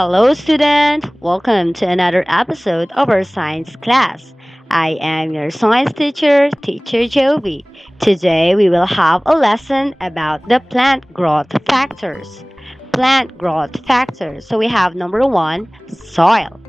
Hello, students. Welcome to another episode of our science class. I am your science teacher, Teacher Jovy. Today we will have a lesson about the plant growth factors. Plant growth factors. So we have number one, soil.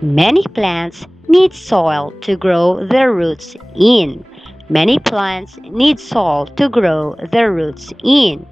Many plants need soil to grow their roots in. Many plants need soil to grow their roots in.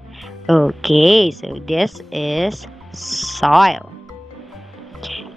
Okay, so this is soil.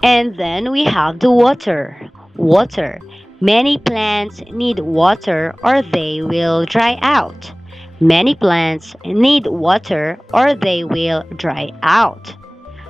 And then we have the water. Water. Many plants need water or they will dry out. Many plants need water or they will dry out.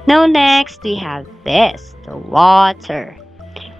Now next we have this, the water.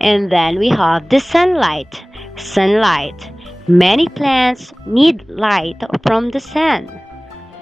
And then we have the sunlight. Sunlight. Many plants need light from the sun.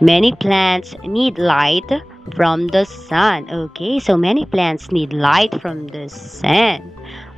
Many plants need light from the sun. Okay, so many plants need light from the sun.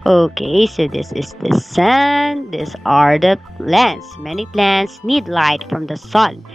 Okay, so this is the sun. These are the plants. Many plants need light from the sun.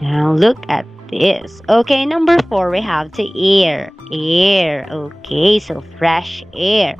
Now look at this. Okay, number four, we have the air. Air. Okay, so fresh air.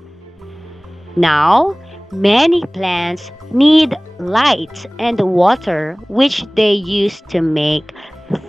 Now, many plants need light and water, which they use to make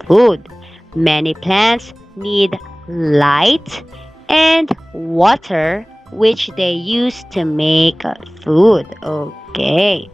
food. Many plants need light and water which they use to make food. Okay.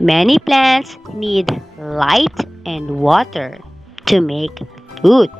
Many plants need light and water to make food.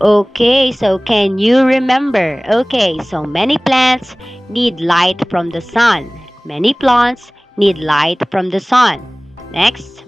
Okay, so can you remember? Okay, so many plants need light from the sun. Many plants need light from the sun. Next.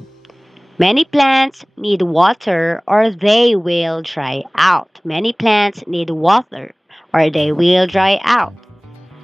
Many plants need water or they will dry out. Many plants need water or they will dry out.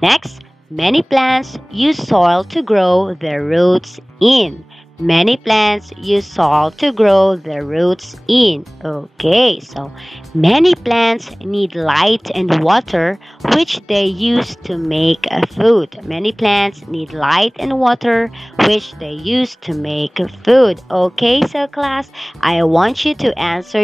Next, many plants use soil to grow their roots in. Many plants use soil to grow their roots in. Okay, so many plants need light and water, which they use to make food. Many plants need light and water, which they use to make food. Okay, so class, I want you to answer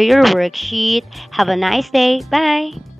your worksheet. Have a nice day. Bye.